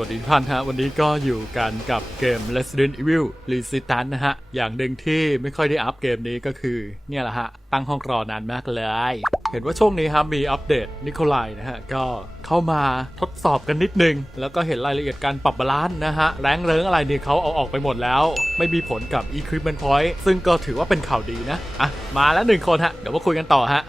วัสดีทุกท่านฮะ วันนี้ก็อยู่กันกับเกม Resident Evil Resistance นะฮะ อย่างหนึ่งที่ไม่ค่อยได้อัพเกมนี้ก็คือเนี่ยแหละฮะ ตั้งห้องรอนานมากเลย เห็นว่าช่วงนี้ครับมีอัปเดตนิโคลายนะฮะ ก็เข้ามาทดสอบกันนิดนึง แล้วก็เห็นรายละเอียดการปรับบาลานซ์นะฮะ แรงเริงอะไรนี่เขาเอาออกไปหมดแล้ว ไม่มีผลกับ Equipment Point ซึ่งก็ถือว่าเป็นข่าวดีนะ อะ มาแล้วหนึ่งคนฮะ เดี๋ยวมาคุยกันต่อฮะ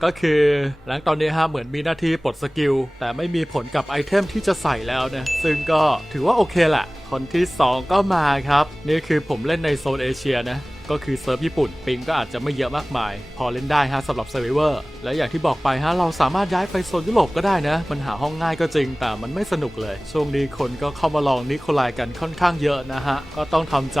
ก็คือหลังตอนนี้ฮะเหมือนมีหน้าที่ปลดสกิล แต่ไม่มีผลกับไอเทมที่จะใส่แล้วนะซึ่งก็ถือว่าโอเคแหละคนที่ 2 ก็มาครับ นี่คือผมเล่นในโซนเอเชียนะ ก็คือเซิร์ฟญี่ปุ่นปิงก็อาจจะไม่เยอะมากมาย พอเล่นได้ฮะสำหรับเซ r v เวอร์และอย่างที่บอกไปฮะเราสามารถย้ายไปโซนยุโรปก็ได้นะ มันหาห้องง่ายก็จริง แต่มันไม่สนุกเลย ช่วงนี้คนก็เข้ามาลองนิโคลายกันค่อนข้างเยอะนะฮะ ก็ต้องทำใจ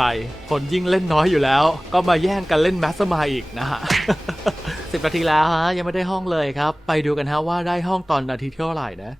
คนยิ่งเล่นน้อยอยู่แล้ว ก็มาแย่งกันเล่นแมสมาอีกนะฮะสิบนาทีแล้วฮะยังไม่ได้ห้องเลยครับ ไปดูกันฮะว่าได้ห้องตอนนาทีเท่าไหร่นะ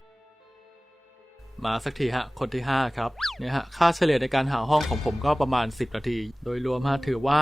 มาสักทีฮะ คนที่ 5 ครับเนี่ยฮะค่าเฉลี่ยในการหาห้องของผมก็ประมาณ 10 นาที โดยรวมฮะถือว่า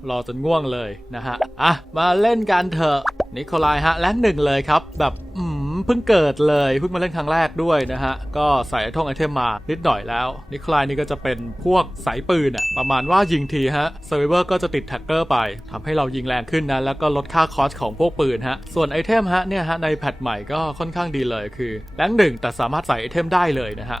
รอจนง่วงเลยนะฮะ อะ มาเล่นกันเถอะนิโคลายฮะแรงหนึ่งเลยครับ แบบ อืม เพิ่งเกิดเลยเพิ่งมาเล่นครั้งแรกด้วยนะฮะ ก็ใส่ไอทงไอเทมมานิดหน่อยแล้วนิคลายนี่ก็จะเป็นพวกสายปืนอะประมาณว่ายิงทีฮะเซอร์เวอร์ก็จะติดแท็กเกอร์ไปทำให้เรายิงแรงขึ้นนะแล้วก็ลดค่าคอสของพวกปืนฮะส่วนไอเทมฮะเนี่ยฮะในแพทใหม่ก็ค่อนข้างดีเลยคือแรงหนึ่งแต่สามารถใส่ไอเทมได้เลยนะฮะ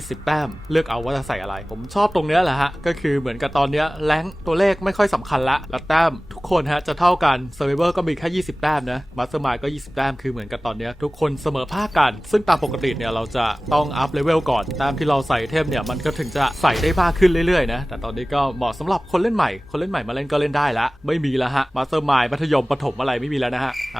20 แต้มเลือกเอาว่าจะใส่อะไร ผมชอบตรงเนี้ยแหละฮะก็คือเหมือนกับตอนเนี้ยแรงตัวเลขไม่ค่อยสำคัญละแล้วแต้มทุกคนฮะจะเท่ากันเซอร์เวอร์ก็มีแค่20 แต้มนะมาสเตอร์มายก็ 20 แต้มคือเหมือนกับตอนเนี้ยทุกคนเสมอภาคกัน ซึ่งตามปกติเนี่ยเราจะต้องอัพเลเวลก่อนต้มที่เราใส่เทมเนี่ยมันก็ถึงจะใส่ได้มากขึ้นเรื่อยๆนะ แต่ตอนนี้ก็เหมาะสำหรับคนเล่นใหม่ คนเล่นใหม่มาเล่นก็เล่นได้ละ ไม่มีแล้วฮะ มาสเตอร์มายมัธยมประถมอะไรไม่มีแล้วนะฮะ อ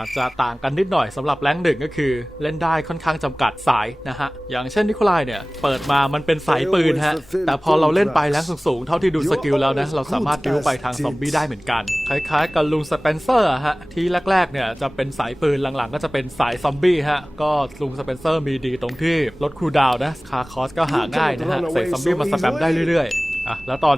าจจะต่างกันนิดหน่อยสำหรับแรงหนึ่งก็คือ เล่นได้ค่อนข้างจำกัดสายนะฮะ อย่างเช่นนิโคลายเนี่ยเปิดมามันเป็นสายปืนฮะ แต่พอเราเล่นไปแรงสูงๆเท่าที่ดูสกิลแล้วนะ เราสามารถบิ้วไปทางซอมบี้ได้เหมือนกัน คล้ายๆกับลุงสเปนเซอร์ฮะ ที่แรกๆเนี่ยจะเป็นสายปืนหลังๆ ก็จะเป็นสายซอมบี้ฮะ ก็ลุงสเปนเซอร์มีดีตรงที่ลดคูลดาวน์นะคาคอสก็หาง่ายนะฮะใส่ซอมบี้มาสแปมได้เรื่อยๆอะแล้วตอน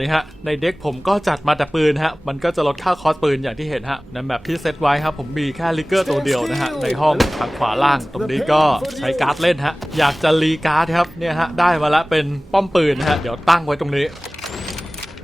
นี้ฮะในเด็กผมก็จัดมาแต่ปืนฮะมันก็จะลดค่าคอสปืนอย่างที่เห็นฮะในแมปที่เซตไว้ครับผมมีแค่ลิกเกอร์ตัวเดียวนะฮะในห้องทางขวาล่างตรงนี้ก็ใช้การ์ดเล่นฮะอยากจะรีการ์ดครับเนี่ยฮะได้มาแล้วเป็นป้อมปืนฮะเดี๋ยวตั้งไว้ตรงนี้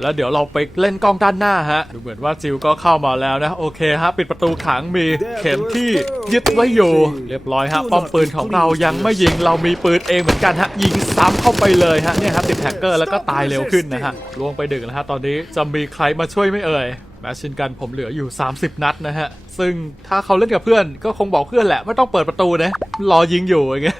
แล้วเดี๋ยวเราไปเล่นกล้องด้านหน้าฮะ ดูเหมือนว่าจิวก็เข้ามาแล้วนะ โอเคฮะ ปิดประตูขังมีเข็มที่ยึดไว้อยู่ เรียบร้อยฮะ ป้อมปืนของเรายังไม่ยิง เรามีปืนเองเหมือนกันฮะ ยิงซ้ำเข้าไปเลยฮะ เนี่ยครับติดแท็กเกอร์แล้วก็ตายเร็วขึ้นนะฮะลวงไปดึกแล้วฮะ ตอนนี้จะมีใครมาช่วยไหม่เอ่ยแมชชินกันผมเหลืออยู่ 30 นัดนะฮะซึ่งถ้าเขาเล่นกับเพื่อนก็คงบอกเพื่อนแหละไม่ต้องเปิดประตูนะรอยิงอยู่อย่างเงี้ย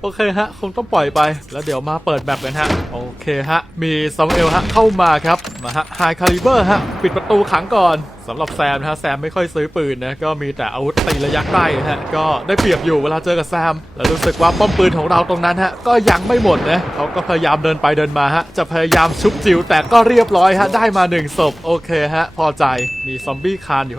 โอเคฮะ คงต้องปล่อยไป แล้วเดี๋ยวมาเปิดแบบกันฮะ โอเคฮะ มีซามเอลฮะเข้ามาครับ มาฮะไฮคาลิเบอร์ฮะ ปิดประตูขังก่อนสำหรับแซมนะฮะแซมไม่ค่อยซื้อปืนนะก็มีแต่อาวุธตีระยะใกล้นะฮะก็ได้เปรียบอยู่เวลาเจอกับแซม แล้วรู้สึกว่าป้อมปืนของเราตรงนั้นฮะก็ยังไม่หมดนะเขาก็พยายามเดินไปเดินมาฮะจะพยายามชุบจิ๋วแต่ก็เรียบร้อยฮะได้มาหนึ่งศพโอเคฮะพอใจมีซอมบี้คานอยู่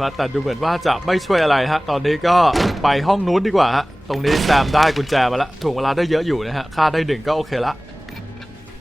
ฮะแต่ดูเหมือนว่าจะไม่ช่วยอะไรฮะ ตอนนี้ก็ไปห้องนู้นดีกว่าฮะ ตรงนี้แซมได้กุญแจมาแล้วถ่วงเวลาได้เยอะอยู่นะฮะ ค่าได้หนึ่งก็โอเคละ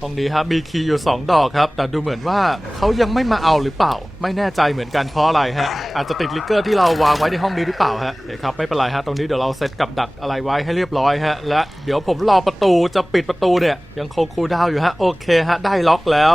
ตรงนี้ครับมีคีย์อยู่ 2 ดอกครับ แต่ดูเหมือนว่าเขายังไม่มาเอาหรือเปล่า ไม่แน่ใจเหมือนกันเพราะอะไรฮะ อาจจะติดลิกเกอร์ที่เราวางไว้ในห้องนี้หรือเปล่าฮะโอเคครับไม่เป็นไรฮะ ตรงนี้เดี๋ยวเราเซตกับดักอะไรไว้ให้เรียบร้อยฮะ และเดี๋ยวผมรอประตูจะปิดประตูเนี่ย ยังคงคูลดาวอยู่ฮะ โอเคฮะ ได้ล็อกแล้ว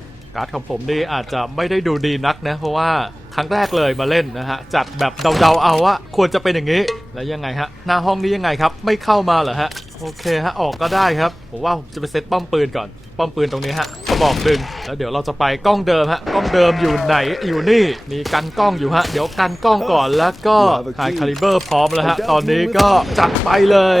การ์ดของผมนี่อาจจะไม่ได้ดูดีนักนะ เพราะว่า รั้งแรกเลยมาเล่นนะฮะจัดแบบเดาๆเอาว่าควรจะเป็นอย่างนี้แล้วยังไงฮะหน้าห้องนี้ยังไงครับ ไม่เข้ามาเหรอฮะโอเคฮะออกก็ได้ครับผมว่าผมจะไปเซตป้อมปืนก่อน ป้อมปืนตรงนี้ฮะกระบอกดึงแล้วเดี๋ยวเราจะไปกล้องเดิมฮะกล้องเดิมอยู่ไหนอยู่นี่มีกันกล้องอยู่ฮะเดี๋ยวกันกล้องก่อนแล้วก็ไฮคาลิเบอร์พร้อมแล้วฮะตอนนี้ก็จัดไปเลย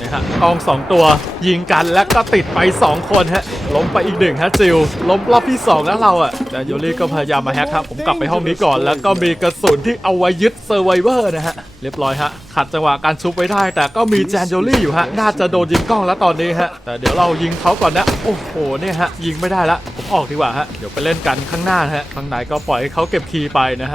นะฮะกล้องสองตัวยิงกันแล้วก็ติดไป 2 คนฮะล้มไปอีกหนึ่งฮะจิวล้มรอบที่ 2 แล้วเราอะแต่โยลี่ก็พยายามมาแฮกครับผมกลับไปห้องนี้ก่อน แล้วก็มีกระสุนที่เอาไว้ยึดเซอร์ไวเวอร์นะฮะเรียบร้อยฮะขัดจังหวะการชุบไว้ได้ แต่ก็มีแจนโยลี่อยู่ฮะน่าจะโดนยิงกล้องแล้วตอนนี้ฮะแต่เดี๋ยวเรายิงเขาก่อนนะโอ้โหเนี่ยฮะยิงไม่ได้ละผมออกดีกว่าฮะเดี๋ยวไปเล่นกันข้างหน้าฮะข้างไหนก็ปล่อยให้เขาเก็บคีย์ไปนะฮ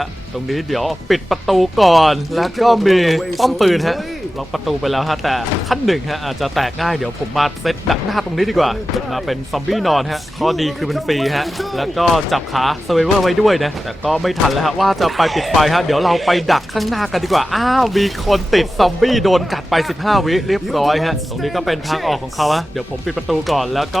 ะตรงนี้เดี๋ยวปิดประตูก่อนแล้วก็มีป้อมปืนฮะ ล็อกประตูไปแล้วฮะแต่ขั้นหนึ่งฮะอาจจะแตกง่ายเดี๋ยวผมมาเซตดักหน้าตรงนี้ดีกว่ามาเป็นซอมบี้นอนฮะข้อดีคือมันฟรีฮะแล้วก็จับขาเซเวอร์ไว้ด้วยนะแต่ก็ไม่ทันแล้วฮะว่าจะไปปิดไฟฮะเดี๋ยวเราไปดักข้างหน้ากันดีกว่าอ้าวมีคนติดซอมบี้โดนกัดไป 15 วิเรียบร้อยฮะตรงนี้ก็เป็นทางออกของเขาฮะเดี๋ยวผมปิดประตูก่อน แล้วก็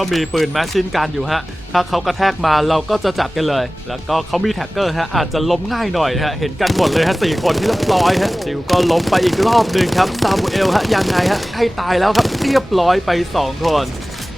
มีปืนแมชชินกันอยู่ฮะ ถ้าเขากระแทกมาเราก็จะจัดกันเลย แล้วก็เขามีแท็กเกอร์ฮะอาจจะล้มง่ายหน่อยฮะเห็นกันหมดเลยฮะสี่คนที่เรียบร้อยฮะจิวก็ล้มไปอีกรอบหนึ่งครับซามูเอลฮะยังไงฮะใกล้ตายแล้วครับเรียบร้อยไป 2 คน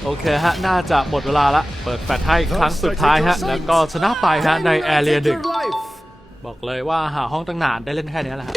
โอเคฮะ น่าจะหมดเวลาละ เปิดแฟลชให้ครั้งสุดท้ายฮะ แล้วก็ชนะไปฮะ ในแอเรียหนึ่ง บอกเลยว่าหาห้องตั้งนานได้เล่นแค่นี้แหละครับ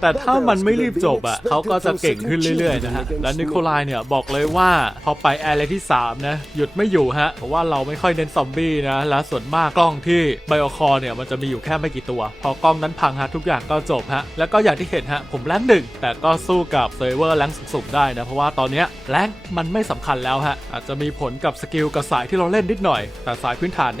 แต่ถ้ามันไม่รีบจบอะเขาก็จะเก่งขึ้นเรื่อยๆนะฮะ และนิโคลายเนี่ยบอกเลยว่าพอไปแอร์เรที่ 3 นะ หยุดไม่อยู่ฮะ เพราะว่าเราไม่ค่อยเน้นซอมบี้นะ และส่วนมากกล้องที่ไบโอคอร์เนี่ยมันจะมีอยู่แค่ไม่กี่ตัว พอกล้องนั้นพังฮะทุกอย่างก็จบฮะ แล้วก็อย่างที่เห็นฮะผมแรงค์หนึ่งแต่ก็สู้กับเซร์ฟเวอร์แรงค์สูงๆได้นะ เพราะว่าตอนเนี้ยแรงค์มันไม่สำคัญแล้วฮะ อาจจะมีผลกับสกิลกับสายที่เราเล่นนิดหน่อย แต่สายพื้นฐานเ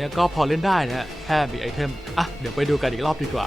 นี่ยก็พอเล่นได้นะฮะแค่มีไอเทม อะ เดี๋ยวไปดูกันอีกรอบดีกว่า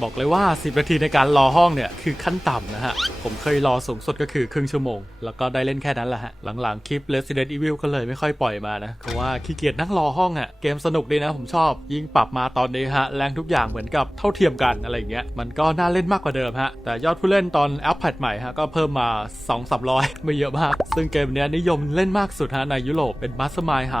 บอกเลยว่า 10 นาทีในการรอห้องเนี่ย คือขั้นต่ำนะฮะ ผมเคยรอสูงสุดก็คือครึ่งชั่วโมง แล้วก็ได้เล่นแค่นั้นแหละฮะ หลังๆ คลิป Resident Evil ก็เลยไม่ค่อยปล่อยมานะเพราะว่าขี้เกียจนั่งรอห้องอะ่ะ เกมสนุกดีนะผมชอบ ยิ่งปรับมาตอนนี้ฮะ แรงทุกอย่างเหมือนกับเท่าเทียมกันอะไรเงี้ย มันก็น่าเล่นมากกว่าเดิมฮะ แต่ยอดผู้เล่นตอนอัปเดตใหม่ฮะก็เพิ่มมา 2 3 0 0 ไม่เยอะมาก ซึ่งเกมเนี้ยนิยมเล่นมากสุดฮะในยุโรป เป็นมัสมายหา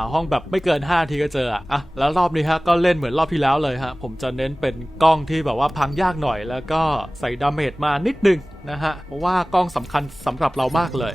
ห้องแบบไม่เกิน5นาทีก็เจออะอะแล้วรอบนี้ฮะก็เล่นเหมือนรอบที่แล้วเลยฮะผมจะเน้นเป็นกล้องที่แบบว่าพังยากหน่อย แล้วก็ใส่ดาเมจมานิดนึงนะฮะ เพราะว่ากล้องสำคัญสำหรับเรามากเลย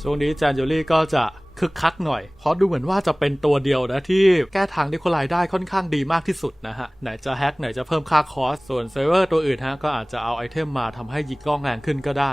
ช่วงนี้จานยูรี่ก็จะคึกคักหน่อย เพราะดูเหมือนว่าจะเป็นตัวเดียวนะที่แก้ทางนิโคลายได้ค่อนข้างดีมากที่สุดนะฮะ ไหนจะแฮกไหนจะเพิ่มค่าคอส ส่วนเซิร์ฟเวอร์ตัวอื่นฮะก็อาจจะเอาไอเทมมาทำให้ยิงกล้องแรงขึ้นก็ได้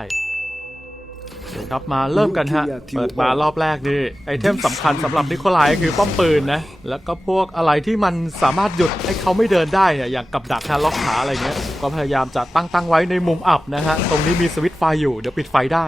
ครับมาเริ่มกันฮะ เปิดมารอบแรกนี่ไอเทมสำคัญสำหรับนิโคลายก็คือป้อมปืนนะ แล้วก็พวกอะไรที่มันสามารถหยุดให้เขาไม่เดินได้เนี่ยอย่างกับดักฮะล็อกขาอะไรเงี้ย ก็พยายามจะตั้งตั้งไว้ในมุมอับนะฮะ ตรงนี้มีสวิตช์ไฟอยู่เดี๋ยวปิดไฟได้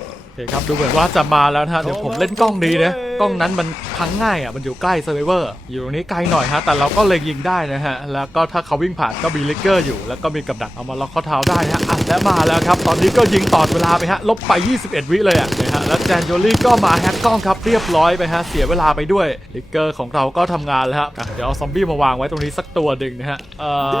โอเคครับดูเหมือนว่าจะมาแล้วนะฮะเดี๋ยวผมเล่นกล้องนี้นะ กล้องนั้นมันพังง่ายอะมันอยู่ใกล้เซอร์ไวเวอร์อยู่ตรงนี้ไกลหน่อยฮะแต่เราก็เล็งยิงได้นะฮะแล้วก็ถ้าเขาวิ่งผ่านก็มีลิกเกอร์อยู่ แล้วก็มีกับดักเอามาล็อกข้อเท้าได้นะฮะอะและมาแล้วครับ ตอนนี้ก็ยิงต่อเวลาไปฮะลบไป 21 วิเลยอะนะฮะแล้วแจนโยลี่ก็มาแฮกกล้องครับเรียบร้อยไปฮะเสียเวลาไปด้วยลิกเกอร์ของเราก็ทำงานแล้วฮะะเดี๋ยวเอาซอมบี้มาวางไว้ตรงนี้สักตัวหนึ่งนะฮะเอ่อ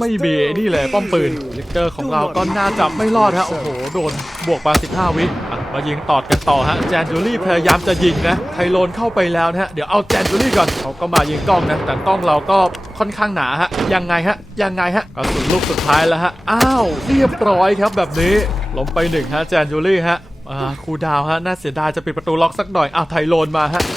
ไม่มีนี่เลยป้อมปืนลิกเกอร์ของเราก็น่าจะไม่รอดฮะโอ้โหโดนบวกมา15 วิมายิงต่อกันต่อฮะแจนจูลี่พยายามจะยิงนะโลนเข้าไปแล้วนะฮะ เดี๋ยวเอาแจนจูลี่ก่อนเขาก็มายิงกล้องนะ แต่กล้องเราก็ค่อนข้างหนาฮะ ยังไงฮะ ยังไงฮะกระสุนลูกสุดท้ายแล้วฮะ อ้าว เรียบร้อยครับแบบนี้ ล้มไปหนึ่งฮะแจนจูลี่ฮะ อ่าครูดาวฮะ น่าเสียดายจะปิดประตูล็อกสักหน่อย อ้าวไทโลนมาฮะ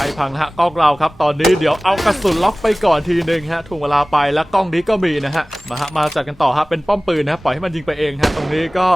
ไปพังฮะกล้องเราครับ ตอนนี้เดี๋ยวเอากระสุนล็อกไปก่อนทีหนึ่งฮะถ่วงเวลาไปแล้วกล้องนี้ก็มีนะฮะมาฮะมาจัดกันต่อฮะเป็นป้อมปืนนะฮะปล่อยให้มันยิงไปเองฮะตรงนี้ก็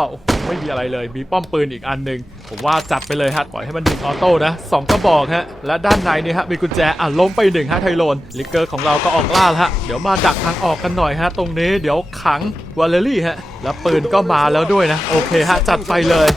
ไม่มีอะไรเลยมีป้อมปืนอีกอันหนึ่งผมว่าจัดไปเลยฮะปล่อยให้มันยิงออโต้นะสองกระบอกฮะและด้านในนี่ฮะมีกุญแจอะล้มไปหนึ่งฮะไทโลนลิกเกอร์ของเราก็ออกล่าแล้วฮะเดี๋ยวมาดักทางออกกันหน่อยฮะตรงนี้เดี๋ยวขังวาเลรี่ฮะแล้วปืนก็มาแล้วด้วยนะโอเคฮะจัดไปเลย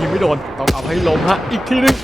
ยิงไม่โดนต้องเอาให้ล้มฮะอีกทีหนึง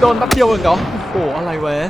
โดนนัดเดียวเองเหรอ โอ้โหอะไรเว้ย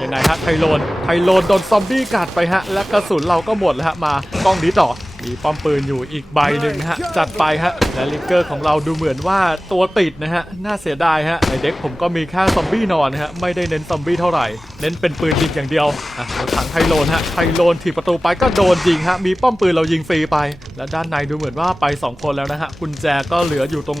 ยังไงฮะไทโลนไทโลนโดนซอมบี้กัดไปฮะ และกระสุนเราก็หมดแล้วฮะมากล้องนี้ต่อ มีป้อมปืนอยู่อีกใบหนึ่งนะฮะ จัดไปฮะ และลิกเกอร์ของเราดูเหมือนว่าตัวติดนะฮะ น่าเสียดายฮะ ในเด็กผมก็มีแค่ซอมบี้นอนนะฮะ ไม่ได้เน้นซอมบี้เท่าไหร่ เน้นเป็นปืนยิงอย่างเดียวอะรถถังไทโลนฮะ ไทโลนถีบประตูไปก็โดนยิงฮะ มีป้อมปืนเรายิงฟรีไป และด้านในดูเหมือนว่าไป 2 คนแล้วนะฮะ กุญแจก็เหลืออยู่ตรง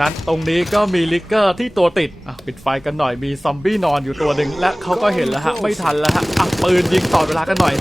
นั้น ตรงนี้ก็มีลิกเกอร์ที่ตัวติด อะ ปิดไฟกันหน่อย มีซอมบี้นอนอยู่ตัวหนึ่งและเขาก็เห็นแล้วฮะ ไม่ทันแล้วฮะ อะ ปืนยิงต่อเวลากันหน่อย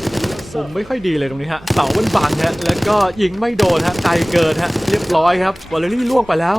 ผมไม่ค่อยดีเลยตรงนี้ฮะเสามันบังฮะแล้วก็ยิงไม่โดนฮะไกลเกินฮะเรียบร้อยครับวอลเลรี่ล่วงไปแล้ว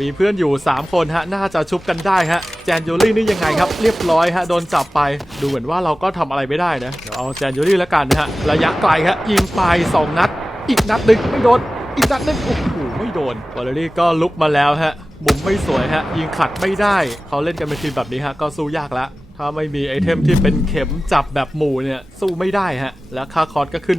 มีเพื่อนอยู่ 3 คนฮะน่าจะชุบกันได้ฮะแจนยูรี่นี่ยังไงครับ เรียบร้อยฮะโดนจับไปดูเหมือนว่าเราก็ทำอะไรไม่ได้นะเดี๋ยวเอาแจนยูรี่แล้วกันนะฮะระยะไกลฮะยิงไปสองนัด อีกนัดหนึ่งไม่โดนอีกนัดหนึ่งโอ้โหไม่โดนวอลเลรี่ก็ลุกมาแล้วฮะมุมไม่สวยฮะยิงขัดไม่ได้เขาเล่นกันเป็นทีมแบบนี้ฮะก็สู้ยากละ ถ้าไม่มีไอเทมที่เป็นเข็มจับแบบหมู่เนี่ย สู้ไม่ได้ฮะ แล้วค่าคอร์สก็ขึ้น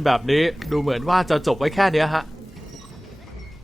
แบบนี้ ดูเหมือนว่าจะจบไว้แค่เนี้ยฮะ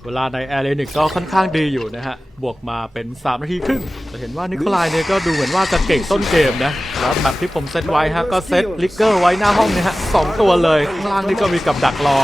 เวลาในแอร์เรนิกก็ค่อนข้างดีอยู่นะฮะ บวกมาเป็น 3 นาทีครึ่งจะเห็นว่านิโคลายเนี่ยก็ดูเหมือนว่าจะเก่งต้นเกมนะ แล้วแบบที่ผมเซตไว้ฮะ ก็เซตลิกเกอร์ไว้หน้าห้องเนี่ยฮะสองตัวเลยข้างล่างนี่ก็มีกับดักรอ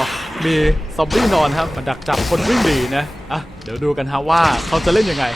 มีซอมบี้นอนครับมาดักจับคนวิ่งหนีนะ อะ เดี๋ยวดูกันฮะว่าเขาจะเล่นยังไง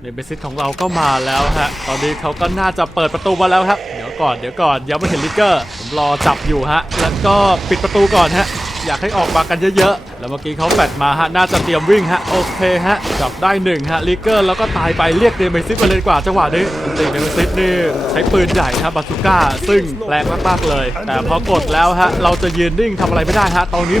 เนเบซิสของเราก็มาแล้วฮะ ตอนนี้เขาก็น่าจะเปิดประตูมาแล้วครับ เดี๋ยวก่อน เดี๋ยวก่อนยังไม่เห็นลิกเกอร์ ผมรอจับอยู่ฮะ แล้วก็ปิดประตูก่อนฮะ อยากให้ออกมากันเยอะๆ แล้วเมื่อกี้เขาแฟดมาฮะ น่าจะเตรียมวิ่งฮะ โอเคฮะ จับได้หนึ่งฮะ ลิเกอร์แล้วก็ตายไปเรียกเนเบซิสมาเลยดีกว่าจังหวะนี้จริงเนเบซิสนี่ใช้ปืนใหญ่ฮะบาซูก้า ซึ่งแรงมากๆเลย แต่พอกดแล้วฮะ เราจะยืนนิ่งทำอะไรไม่ได้ฮะ ตอนนี้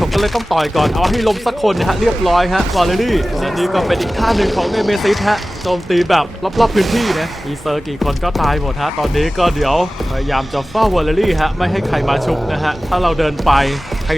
ผมก็เลยต้องต่อยก่อน เอาให้ลมสักคนนะฮะ เรียบร้อยฮะวอลเลอรี่และนี่ก็เป็นอีกท่าหนึ่งของเนเบซิสฮะ โจมตีแบบรอบๆพื้นที่นะ มีเซอร์กี่คนก็ตายหมดฮะ ตอนนี้ก็เดี๋ยวพยายามจะเฝ้าวอลเลอรี่ฮะ ไม่ให้ใครมาชุบนะฮะ ถ้าเราเดินไป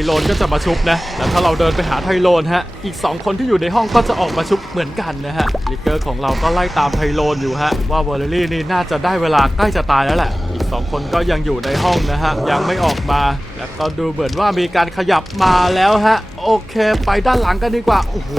โลนก็จะมาชุบนะ แล้วถ้าเราเดินไปหาไทโลนฮะ อีก 2 คนที่อยู่ในห้องก็จะออกมาชุบเหมือนกันนะฮะ ลิกเกอร์ของเราก็ไล่ตามไทโลนอยู่ฮะ ว่าวอลเลอรี่นี่น่าจะได้เวลาใกล้จะตายแล้วแหละ อีก 2 คนก็ยังอยู่ในห้องนะฮะ ยังไม่ออกมา แล้วก็ดูเหมือนว่ามีการขยับมาแล้วฮะ โอเคไปด้านหลังกันดีกว่า โอ้โห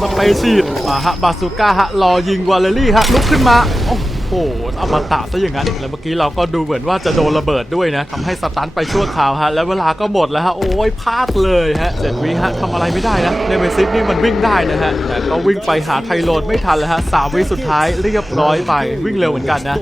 สเปซีดมาฮะ บาซูก้าฮะ รอยิงวอลเลอรี่ฮะ ลุกขึ้นมา โอ้โห โอ้โหอมตะซะอย่างนั้น แล้วเมื่อกี้เราก็ดูเหมือนว่าจะโดนระเบิดด้วยนะทำให้สตันไปชั่วคราวฮะ แล้วเวลาก็หมดแล้วฮะ โอ้ยพลาดเลยฮะเจ็ดวิฮะทำอะไรไม่ได้นะในเมซิสนี่มันวิ่งได้นะฮะ แต่ก็วิ่งไปหาไทโรนไม่ทันแล้วฮะสามวิสุดท้ายเรียบร้อยไปวิ่งเร็วเหมือนกันนะ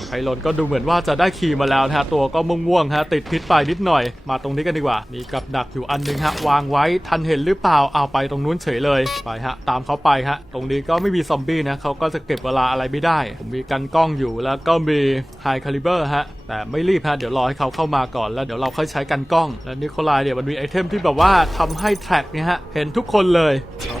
ไทโรนก็ดูเหมือนว่าจะได้คีย์มาแล้วนะฮะ ตัวก็ม่วงๆฮะ ติดพิษไปนิดหน่อย มาตรงนี้กันดีกว่า มีกับดักอยู่อันหนึงฮะ วางไว้ทันเห็นหรือเปล่า เอาไปตรงนู้นเฉยเลย ไปฮะ ตามเขาไปฮะ ตรงนี้ก็ไม่มีซอมบี้นะเขาก็จะเก็บเวลาอะไรไม่ได้ผมมีกันกล้องอยู่แล้วก็มีไฮคาลิเบอร์ฮะ แต่ไม่รีบฮะเดี๋ยวรอให้เขาเข้ามาก่อนแล้วเดี๋ยวเราค่อยใช้กันกล้อง และนิโคลายเนี่ยมันมีไอเทมที่แบบว่าทำให้แทร็กเนี่ยฮะเห็นทุกคนเลยแล้ว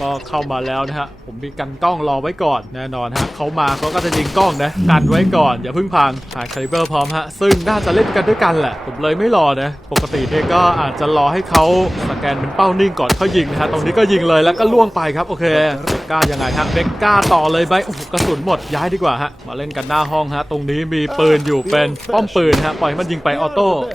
ก็เข้ามาแล้วนะฮะผมมีกันกล้องรอไว้ก่อนแน่นอนฮะเขามาเขาก็จะยิงกล้องนะกันไว้ก่อนอย่าเพิ่งพังไฮคาลิเบอร์พร้อมฮะซึ่งน่าจะเล่นกันด้วยกันแหละ ผมเลยไม่รอนะปกติเนี่ยก็อาจจะรอให้เขาสแกนเป็นเป้านิ่งก่อนเขายิงนะฮะตรงนี้ก็ยิงเลยแล้วก็ล่วงไปครับโอเคเบกก้ายังไงฮะเบกก้าต่อเลยไหมโอ้กระสุนหมดย้ายดีกว่าฮะมาเล่นกันหน้าห้องฮะตรงนี้มีปืนอยู่เป็นป้อมปืนฮะปล่อยให้มันยิงไปออโต้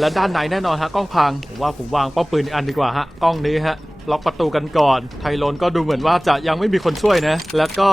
และด้านในแน่นอนฮะกล้องพังผมว่าผมวางป้อมปืนอีกอันดีกว่าฮะกล้องนี้ฮะล็อกประตูกันก่อน ไทโรนก็ดูเหมือนว่าจะยังไม่มีคนช่วยนะ แล้วก็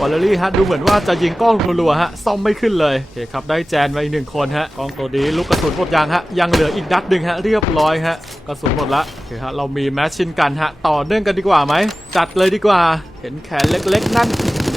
วอลเลอรี่ฮะดูเหมือนว่าจะยิงกล้องรัวๆฮะซ่อมไม่ขึ้นเลยโอเคครับได้แจนไว้หนึ่งคนฮะกล้องตัวนี้ลูกกระสุนหมดยางฮะยังเหลืออีกนัดหนึ่งฮะเรียบร้อยฮะกระสุนหมดละโอเคฮะเรามีแมชชินกันฮะต่อเนื่องกันดีกว่าไหมจัดเลยดีกว่า เห็นแขนเล็กๆนั่น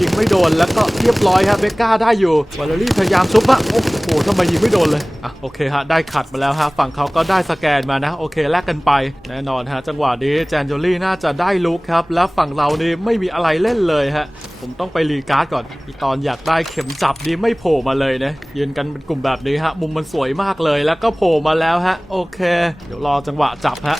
ยิงไม่โดนแล้วก็เรียบร้อยครับเบกก้าได้อยู่วอลเลอรี่พยายามชุบอะโอ้โหทำไมยิงไม่โดนเลยอะโอเคฮะได้ขัดมาแล้วฮะฝั่งเขาก็ได้สแกนมานะโอเคแลกกันไป แน่นอนฮะจังหวะนี้แจนโจลี่น่าจะได้ลุกครับแล้วฝั่งเรานี่ไม่มีอะไรเล่นเลยฮะผมต้องไปรีการ์ดก่อนอีตอนอยากได้เข็มจับนี่ไม่โผล่มาเลยนะยืนกันเป็นกลุ่มแบบนี้ฮะมุมมันสวยมากเลยแล้วก็โผล่มาแล้วฮะโอเค เดี๋ยวรอจังหวะจับฮะ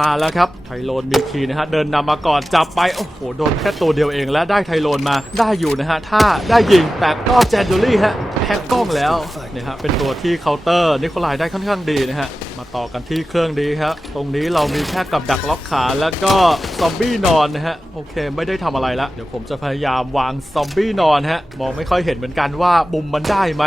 มาแล้วครับไทโรนมีคีนะฮะเดินนำมาก่อนจับไปโอ้โหโดนแค่ตัวเดียวเองและได้ไทโรนมาได้อยู่นะฮะ ถ้าได้ยิงแต่ก็แจนจูลี่ฮะแฮกกล้องแล้วเนี่ยฮะเป็นตัวที่เคาน์เตอร์นิโคลายได้ค่อนข้างดีนะฮะ มาต่อกันที่เครื่องดีครับ ตรงนี้เรามีแค่กับดักล็อกขาแล้วก็ซอมบี้นอนนะฮะ โอเค ไม่ได้ทำอะไรละเดี๋ยวผมจะพยายามวางซอมบี้นอนฮะ มองไม่ค่อยเห็นเหมือนกันว่าบุมมันได้ไหม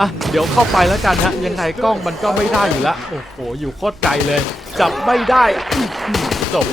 อะเดี๋ยวเข้าไปแล้วกันฮะ ยังไงกล้องมันก็ไม่ได้อยู่ละโอ้โหอยู่โคตรไกลเลย จับไม่ได้จบ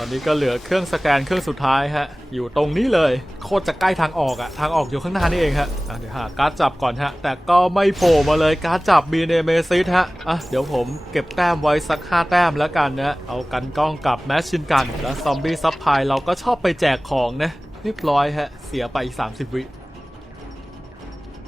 อนนี้ก็เหลือเครื่องสแกนเครื่องสุดท้ายฮะ อยู่ตรงนี้เลย โคตรจะใกล้ทางออกอะทางออกอยู่ข้างหน้านี่เองฮะอะเดี๋ยวหาการ์ดจับก่อนฮะ แต่ก็ไม่โผล่มาเลยการ์ดจับบีเนเมซิสฮะ อะ เดี๋ยวผมเก็บแต้มไว้สัก 5 แต้มแล้วกันนะ เอากันกล้องกับแมชชินกัน แล้วซอมบี้ซับพายเราก็ชอบไปแจกของนะเรียบร้อยฮะ เสียไปอีก 30 วิ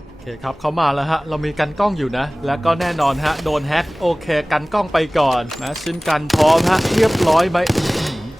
โอเคครับเขามาแล้วฮะ เรามีกันกล้องอยู่นะ แล้วก็แน่นอนฮะ โดนแฮ็กโอเค กันกล้องไปก่อนแมชชินกันพร้อมฮะ เรียบร้อยไหม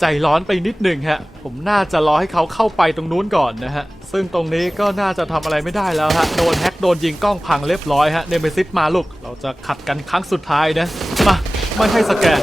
ใจร้อนไปนิดหนึ่งฮะ ผมน่าจะรอให้เขาเข้าไปตรงนู้นก่อนนะฮะ ซึ่งตรงนี้ก็น่าจะทำอะไรไม่ได้แล้วฮะ โดนแฮ็กโดนยิงกล้องพังเรียบร้อยฮะ เนเมซิสมาลูก เราจะขัดกันครั้งสุดท้ายนะ มาไม่ให้สแกน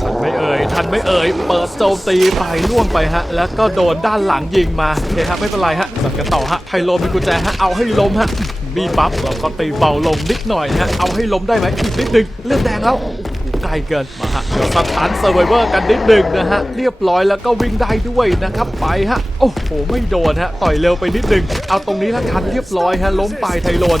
ทันไม่เอ่ย ทันไม่เอ่ย เปิดโจมตีไปล่วงไปฮะ แล้วก็โดนด้านหลังยิงมาโอเคฮะไม่เป็นไรฮะจัดกันต่อฮะ ไทโลมีกุญแจฮะ เอาให้ล้มฮะ มีบัฟเราก็ตีเบาลงนิดหน่อยฮะ เอาให้ล้มได้ไหมอีกนิดนึงเลือดแดงแล้วโอ้โห ไกลเกิน มาฮะเดี๋ยวสถานเซอร์ไวเวอร์กันนิดหนึ่งนะฮะ เรียบร้อยแล้วก็วิ่งได้ด้วยนะครับ ไปฮะ โอ้โห ไม่โดนฮะ ต่อยเร็วไปนิดหนึ่งเอาตรงนี้ละกันเรียบร้อยฮะ ล้มไปไทโรน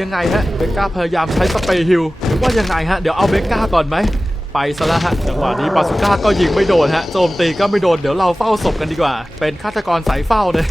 ยังไงฮะ เบก้าพยายามใช้สเปรย์ฮิลหรือว่ายังไงฮะ เดี๋ยวเอาเบก้าก่อนไหม ไปซะล้วฮะจังหวะนี้บาสุก้าก็ยิงไม่โดนฮะโจมตีก็ไม่โดนเดี๋ยวเราเฝ้าศพกันดีกว่า เป็นฆาตกรสายเฝ้าเนี่ย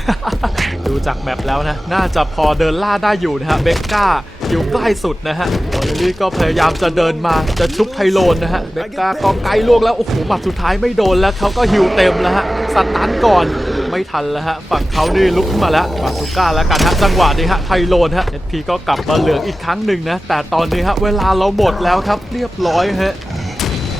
ดูจากแมปแล้วนะ น่าจะพอเดินล่าได้อยู่นะฮะเบกก้าอยู่ใกล้สุดนะฮะโอเลลี่ก็พยายามจะเดินมาจะชุบไทโลนนะฮะเบกก้ากองไกลล่วงแล้วโอ้โหหมัดสุดท้ายไม่โดนแล้วเขาก็ฮิวเต็มแล้วฮะสตันก่อนไม่ทันแล้วฮะฝั่งเขานี่ลุกขึ้นมาแล้วบาสุก้าแล้วกันฮะจังหวะนี้ฮะไทโลนฮะเอพีก็กลับมาเหลืองอีกครั้งหนึ่งนะแต่ตอนนี้ฮะเวลาเราหมดแล้วครับเรียบร้อยฮะ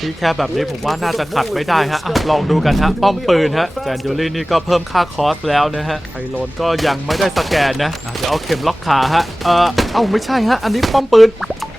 ที่แค่แบบนี้ผมว่าน่าจะขัดไม่ได้ฮะลองดูกันฮะ ป้อมปืนฮะแจนยูรี่นี่ก็เพิ่มค่าคอสแล้วนะฮะไทโลนก็ยังไม่ได้สแกนนะอะเดี๋ยวเอาเข็มล็อกขาฮะเออเอ้าไม่ใช่ฮะ อันนี้ป้อมปืน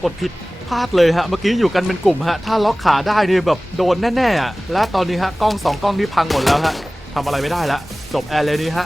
กดผิดพลาดเลยฮะ เมื่อกี้อยู่กันเป็นกลุ่มฮะ ถ้าล็อกขาได้นี่แบบโดนแน่ๆอะและตอนนี้ฮะกล้องสองกล้องนี่พังหมดแล้วฮะทำอะไรไม่ได้ละจบแอร์เลยนี้ฮะ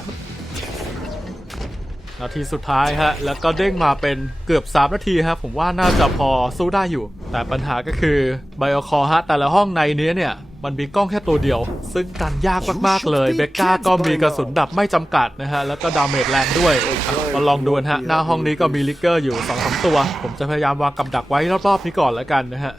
นาทีสุดท้ายฮะ แล้วก็เด้งมาเป็นเกือบ 3 นาทีฮะ ผมว่าน่าจะพอสู้ได้อยู่ แต่ปัญหาก็คือไบโอคอฮะ แต่ละห้องในนี้เนี่ยมันมีกล้องแค่ตัวเดียว ซึ่งกันยากมาก ๆ เลย เบกก้าก็มีกระสุนดับไม่จำกัดนะฮะ แล้วก็ดาเมจแรงด้วยอะมาลองดูนะฮะ หน้าห้องนี้ก็มีลิกเกอร์อยู่2อสตัว ผมจะพยายามวางกับดักไว้รอบ ๆ นี้ก่อนแล้วกันนะฮะ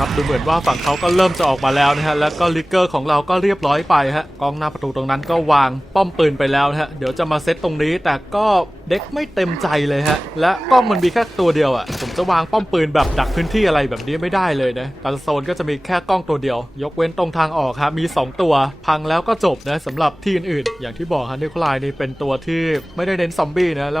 ครับดูเหมือนว่าฝั่งเขาก็เริ่มจะออกมาแล้วนะฮะแล้วก็ลิกเกอร์ของเราก็เรียบร้อยไปฮะกองหน้าประตูตรงนั้นก็วางป้อมปืนไปแล้วนะฮะเดี๋ยวจะมาเซตตรงนี้แต่ก็เด็กไม่เต็มใจเลยฮะและกล้องมันมีแค่ตัวเดียวอะผมจะวางป้อมปืนแบบดักพื้นที่อะไรแบบนี้ไม่ได้เลยนะแต่โซนก็จะมีแค่กล้องตัวเดียว ยกเว้นตรงทางออกครับมี 2 ตัว พังแล้วก็จบนะสำหรับที่อื่นๆอย่างที่บอกฮะนิโคลายนี่เป็นตัวที่ไม่ได้เน้นซอมบี้นะแล้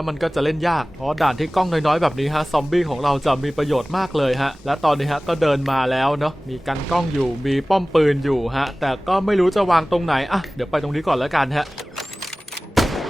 วมันก็จะเล่นยากเพราะด่านที่กล้องน้อยๆแบบนี้ฮะซอมบี้ของเราจะมีประโยชน์มากเลยฮะและตอนนี้ฮะก็เดินมาแล้วเนาะมีกันกล้องอยู่มีป้อมปืนอยู่ฮะแต่ก็ไม่รู้จะวางตรงไหนอะเดี๋ยวไปตรงนี้ก่อนแล้วกันฮะ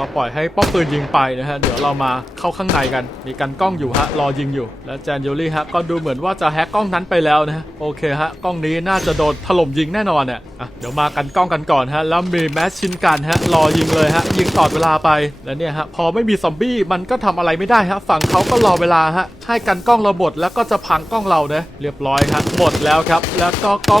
ก็ปล่อยให้ป้อมปืนยิงไปนะฮะ เดี๋ยวเรามาเข้าข้างในกัน มีกันกล้องอยู่ฮะ รอยิงอยู่ และแจนยูรี่ฮะ ก็ดูเหมือนว่าจะแฮกกล้องนั้นไปแล้วนะ โอเคฮะ กล้องนี้น่าจะโดนถล่มยิงแน่นอนเนี่ยอะ เดี๋ยวมากันกล้องกันก่อนฮะ แล้วมีแมชชินกันฮะ รอยิงเลยฮะ ยิงต่อเวลาไป แล้วเนี่ยฮะ พอไม่มีซอมบี้มันก็ทำอะไรไม่ได้ฮะ ฝั่งเขาก็รอเวลาฮะ ให้กันกล้องเราหมดแล้วก็จะพังกล้องเราเนะเรียบร้อยฮะ หมดแล้วครับ แล้วก็กล้อ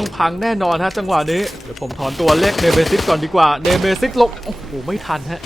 งพังแน่นอนฮะ จังหวะนี้ เดี๋ยวผมถอนตัวเลขเนเมซิสก่อนดีกว่า เนเมซิสลงโอ้โหไม่ทันฮะ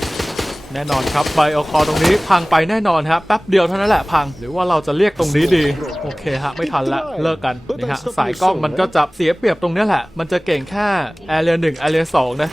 แน่นอนครับไบโอคอตรงนี้พังไปแน่นอนฮะแป๊บเดียวเท่านั้นแหละพังหรือว่าเราจะเรียกตรงนี้ดี โอเคฮะไม่ทันละเลิกกันนี่ฮะสายกล้องมันก็จะเสียเปรียบตรงเนี้ยแหละ มันจะเก่งแค่แอเรียหนึ่งแอเรียสองนะ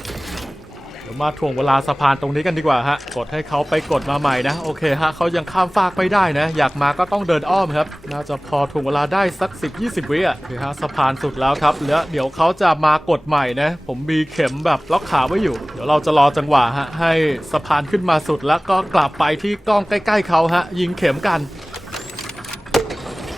มาถ่วงเวลาสะพานตรงนี้กันดีกว่าฮะ กดให้เขาไปกดมาใหม่นะ โอเคฮะเขายังข้ามฟากไม่ได้นะ อยากมาก็ต้องเดินอ้อมครับ น่าจะพอถ่วงเวลาได้สัก 10-20 วิอะคือฮะสะพานสุดแล้วครับ แล้วเดี๋ยวเขาจะมากดใหม่นะ ผมมีเข็มแบบล็อกขาไว้อยู่ เดี๋ยวเราจะรอจังหวะฮะ ให้สะพานขึ้นมาสุดแล้วก็กลับไปที่กล้องใกล้ ๆเขาฮะ ยิงเข็มกัน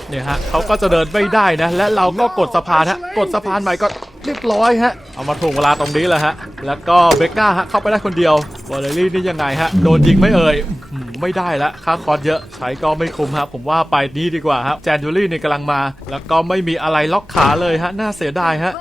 เนี่ยฮะเขาก็จะเดินไม่ได้นะ และเราก็กดสะพานฮะ กดสะพานใหม่ก็ เรียบร้อยฮะ เอามาถ่วงเวลาตรงนี้แหละฮะ แล้วก็เบกก้าฮะเข้าไปได้คนเดียววอลเลรี่นี่ยังไงฮะ โดนยิงไม่เอ่ย ไม่ได้ละค่าคอร์สเยอะ ใช้ก็ไม่คุ้มฮะ ผมว่าไปนี่ดีกว่าครับแจนจูรี่นี่กำลังมา แล้วก็ไม่มีอะไรล็อกขาเลยฮะ น่าเสียดายฮะ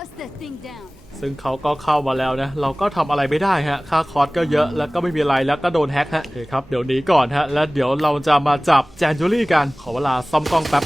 ซึ่งเขาก็เข้ามาแล้วนะ เราก็ทำอะไรไม่ได้ฮะ ค่าคอร์สก็เยอะ แล้วก็ไม่มีอะไร แล้วก็โดนแฮ็กฮะโอเคครับ เดี๋ยวหนีก่อนฮะ แล้วเดี๋ยวเราจะมาจับแจนจูรี่กัน ขอเวลาซ่อมกล้องแป๊บ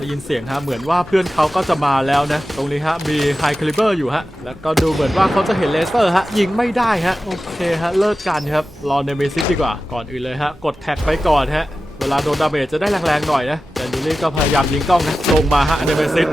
ได้ยินเสียงฮะเหมือนว่าเพื่อนเขาก็จะมาแล้วนะ ตรงนี้ฮะมีไฮคลิเบอร์อยู่ฮะ แล้วก็ดูเหมือนว่าเขาจะเห็นเลเซอร์ฮะยิงไม่ได้ฮะ โอเคฮะ เลิกกันครับ รอเนเมซิสดีกว่า ก่อนอื่นเลยฮะ กดแท็กไปก่อนฮะ เวลาโดนดาเมจจะได้แรงๆหน่อยนะ แต่ดูนี่ก็พยายามยิงกล้องนะ ลงมาฮะเนเมซิส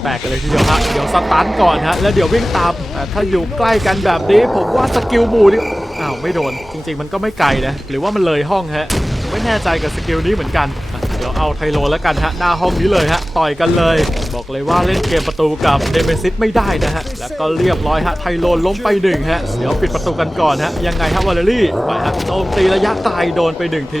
แตกกันเลยทีเดียวฮะ เดี๋ยวสตันก่อนฮะ แล้วเดี๋ยววิ่งตามแต่ถ้าอยู่ใกล้กันแบบนี้ ผมว่าสกิลบูนี่อ้าวไม่โดน จริง ๆ มันก็ไม่ไกลนะ หรือว่ามันเลยห้องฮะ ไม่แน่ใจกับสกิลนี้เหมือนกันอะ ดี๋ยวเอาไทโลแล้วกันฮะหน้าห้องนี้เลยฮะต่อยกันเลย บอกเลยว่าเล่นเกมประตูกับเดเมซิสไม่ได้นะฮะแล้วก็เรียบร้อยฮะไทโลล้มไปหนึ่งฮะเดี๋ยวปิดประตูกันก่อนฮะยังไงฮะวาเลรี่ไปฮะโจมตีระยะไกลโดนไปหนึ่งที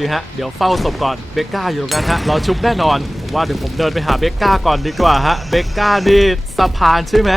ฮะเดี๋ยวเฝ้าศพก่อนเบกก้าอยู่ตรงนั้นฮะรอชุบแน่นอนว่าเดี๋ยวผมเดินไปหาเบกก้าก่อนดีกว่าฮะเบก้านี่สะพานใช่ไหม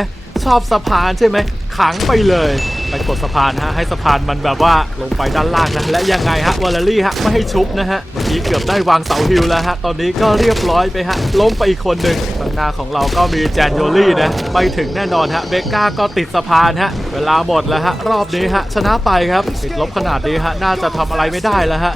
ชอบสะพานใช่ไหมขังไปเลยไปกดสะพานฮะให้สะพานมันแบบว่าลงไปด้านล่างนะและยังไงฮะวอลเลรี่ฮะไม่ให้ชุบนะฮะเมื่อกี้เกือบได้วางเสาฮิลแล้วฮะตอนนี้ก็เรียบร้อยไปฮะล้มไปอีกคนหนึ่งข้างหน้าของเราก็มีแจนโยลี่นะไม่ถึงแน่นอนฮะเบก้าก็ติดสะพานฮะเวลาหมดแล้วฮะรอบนี้ฮะชนะไปครับติดลบขนาดนี้ฮะน่าจะทำอะไรไม่ได้แล้วฮะ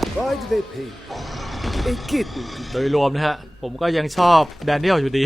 ไอ้กิจโดยรวมนะฮะ ผมก็ยังชอบแดเนียลอยู่ดี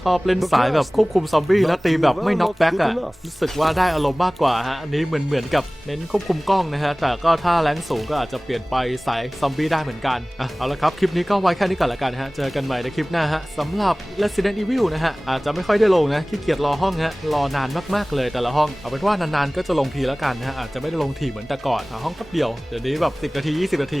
ชอบเล่นสายแบบควบคุมซอมบี้แล้วตีแบบไม่น็อกแบ็กอะรู้สึกว่าได้อารมณ์มากกว่าฮะ อันนี้เหมือนเหมือนกับเน้นควบคุมกล้องนะฮะ แต่ก็ถ้าแรงสูงก็อาจจะเปลี่ยนไปสายซอมบี้ได้เหมือนกันอะเอาละครับคลิปนี้ก็ไว้แค่นี้ก่อนละกันฮะ เจอกันใหม่ในคลิปหน้าฮะสำหรับ Resident Evil นะฮะอาจจะไม่ค่อยได้ลงนะขี้เกียจรอห้องฮะรอนานมากๆเลยแต่ละห้องเอาเป็นว่านานๆก็จะลงทีแล้วกันนะฮะอาจจะไม่ได้ลงทีเหมือนแต่ก่อนหาห้องแป๊บเดียวเดี๋ยวนี้แบบ10นาที20 นาที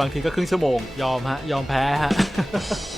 บางทีก็ครึ่งชั่วโมงยอมฮะ ยอมแพ้ฮะ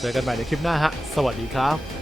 เจอกันใหม่ในคลิปหน้าฮะ สวัสดีครับ